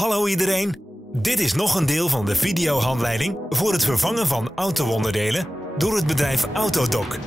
Hallo iedereen. Dit is nog een deel van de videohandleiding voor het vervangen van auto-onderdelen door het bedrijf Autodoc.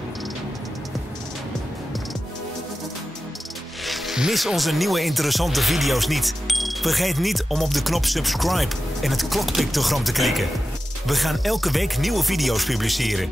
Mis onze nieuwe interessante video's niet. Vergeet niet om op de knop subscribe en het klokpictogram te klikken. We gaan elke week nieuwe video's publiceren.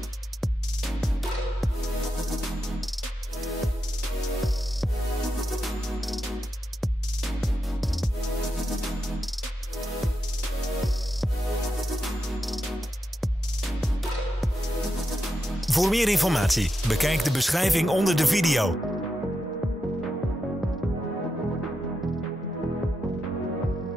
Voor meer informatie bekijk de beschrijving onder de video.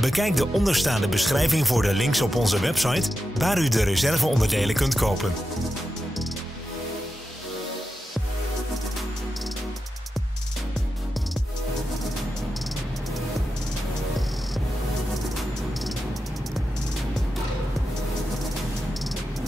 Bekijk de onderstaande beschrijving voor de links op onze website waar u de reserveonderdelen kunt kopen.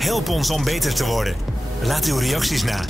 Help ons om beter te worden. Laat uw reacties na.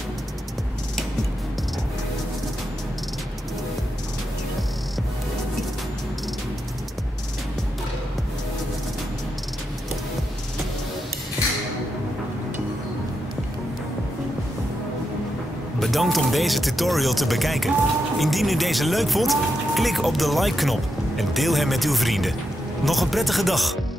Bedankt om deze tutorial te bekijken. Indien u deze leuk vond, klik op de like-knop en deel hem met uw vrienden. Nog een prettige dag.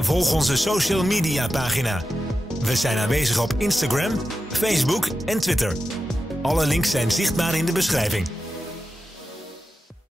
Volg onze social media pagina. We zijn aanwezig op Instagram, Facebook en Twitter. Alle links zijn zichtbaar in de beschrijving.